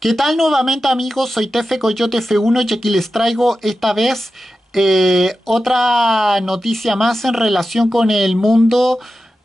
¿Qué tal nuevamente amigos? Soy Tefe Coyote F1 y aquí les traigo esta vez eh, otra noticia más en relación con el mundo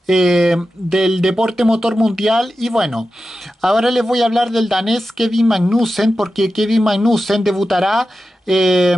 eh, del deporte motor mundial y bueno, ahora les voy a hablar del danés Kevin Magnussen porque Kevin Magnussen debutará eh,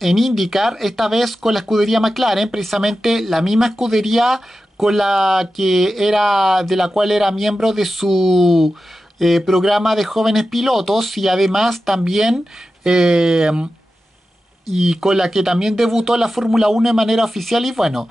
en IndyCar esta vez con la escudería McLaren, precisamente la misma escudería con la que era de la cual era miembro de su eh, programa de jóvenes pilotos y además también eh, y con la que también debutó la Fórmula 1 de manera oficial y bueno,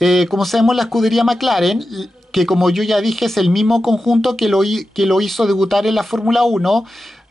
eh, como sabemos la escudería McLaren, que como yo ya dije es el mismo conjunto que lo, que lo hizo debutar en la Fórmula 1,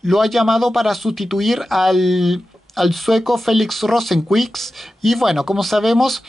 lo ha llamado para sustituir al, al sueco Félix Rosenquist. Y bueno, como sabemos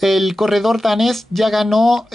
el corredor danés ya ganó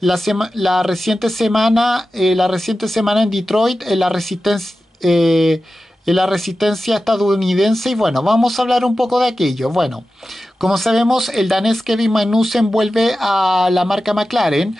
la, reciente semana, eh, la reciente semana en Detroit, en la resistencia, eh, en la resistencia estadounidense. Y bueno, vamos a hablar un poco de aquello. Bueno, como sabemos, el danés Kevin Magnussen vuelve a la marca McLaren.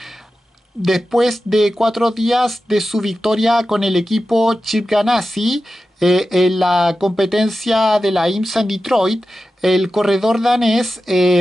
Después de cuatro días de su victoria con el equipo Chip Ganassi eh, en la competencia de la IMSA en Detroit, el corredor danés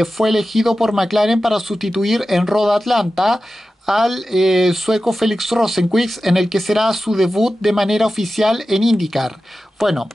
fue elegido por McLaren para sustituir en Road Atlanta al eh, sueco Felix Rosenquist en el que será su debut de manera oficial en IndyCar. Bueno,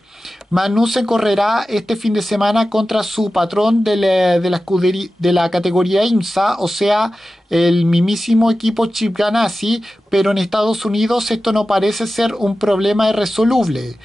Magnussen correrá este fin de semana contra su patrón de la, de la categoría IMSA, o sea, el mismísimo equipo Chip Ganassi, pero en Estados Unidos esto no parece ser un problema irresoluble.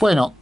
Bueno,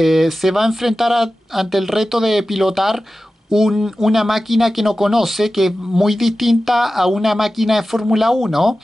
eh, se va a enfrentar ante el reto de pilotar una máquina que no conoce, que es muy distinta a una máquina de Fórmula 1.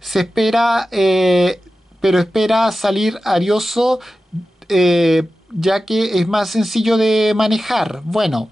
Se espera, eh, pero espera salir arioso, eh, ya que es más sencillo de manejar. Bueno,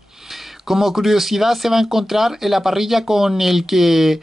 como curiosidad se va a encontrar en la parrilla con el que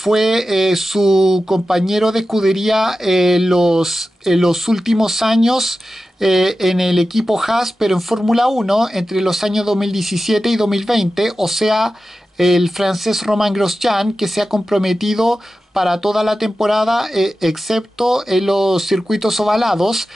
fue eh, su compañero de escudería en los, los últimos años eh, en el equipo Haas, pero en Fórmula 1 entre los años 2017 y 2020, o sea, el francés Romain Grosjean, que se ha comprometido para toda la temporada, eh, excepto en los circuitos ovalados,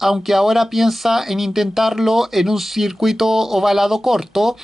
aunque ahora piensa en intentarlo en un circuito ovalado corto,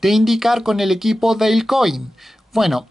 de indicar con el equipo Dale Coin. Bueno,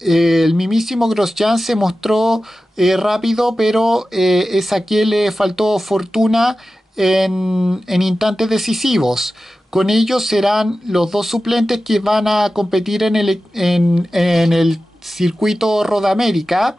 el mismísimo Grosjean se mostró eh, rápido, pero eh, es a quien le faltó fortuna en, instantes decisivos. Con ellos serán los dos suplentes que van a competir en el, en, el circuito Rodamérica.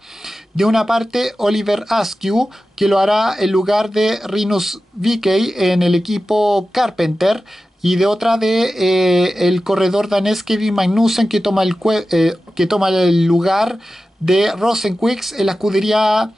De una parte, Oliver Askew, que lo hará en lugar de Rinus Vickey en el equipo Carpenter y de otra de eh, el corredor danés Kevin Magnussen que toma el, eh, que toma el lugar de Rosenquist en la escudería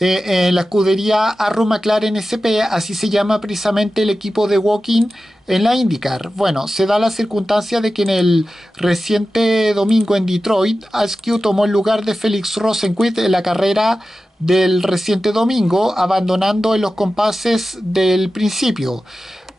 eh, en la escudería Arrow McLaren SP, así se llama precisamente el equipo de Walking en la IndyCar. Bueno, se da la circunstancia de que en el reciente domingo en Detroit, Askew tomó el lugar de Felix Rosenquist en la carrera del reciente domingo, abandonando en los compases del principio.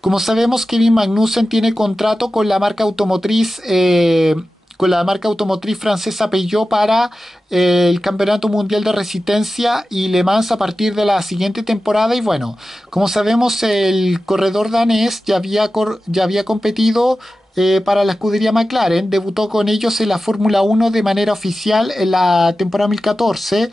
Como sabemos, Kevin Magnussen tiene contrato con la marca automotriz. Eh, con la marca automotriz francesa Peugeot para eh, el Campeonato Mundial de Resistencia y Le Mans a partir de la siguiente temporada. Y bueno, como sabemos, el corredor danés ya había, ya había competido eh, para la escudería McLaren, debutó con ellos en la Fórmula 1 de manera oficial en la temporada 2014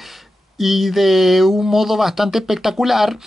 y de un modo bastante espectacular.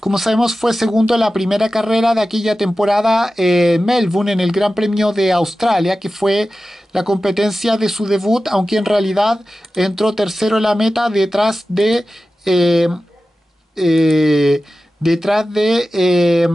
Como sabemos, fue segundo en la primera carrera de aquella temporada en Melbourne en el Gran Premio de Australia, que fue la competencia de su debut, aunque en realidad entró tercero en la meta detrás de. Eh, eh, detrás de. Eh,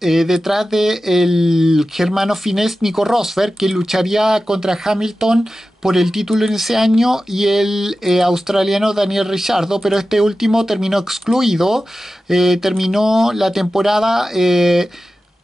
detrás de el germano finés Nico Rosberg, que lucharía contra Hamilton por el título en ese año y el eh, australiano Daniel Richardo, pero este último terminó excluido, eh, terminó la temporada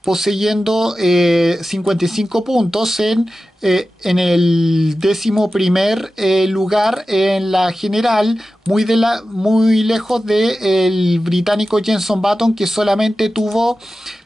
eh, poseyendo 55 puntos en, en el décimo primer lugar en la general, muy, de la, muy lejos del británico Jenson Button que solamente tuvo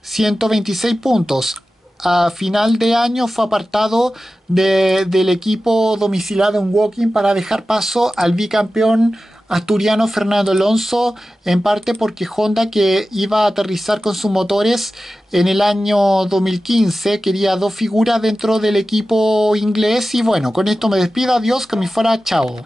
126 puntos. A final de año fue apartado del equipo domiciliado en Walking para dejar paso al bicampeón asturiano Fernando Alonso, en parte porque Honda que iba a aterrizar con sus motores en el año 2015 quería dos figuras dentro del equipo inglés y bueno, con esto me despido, adiós, que me fuera, chao.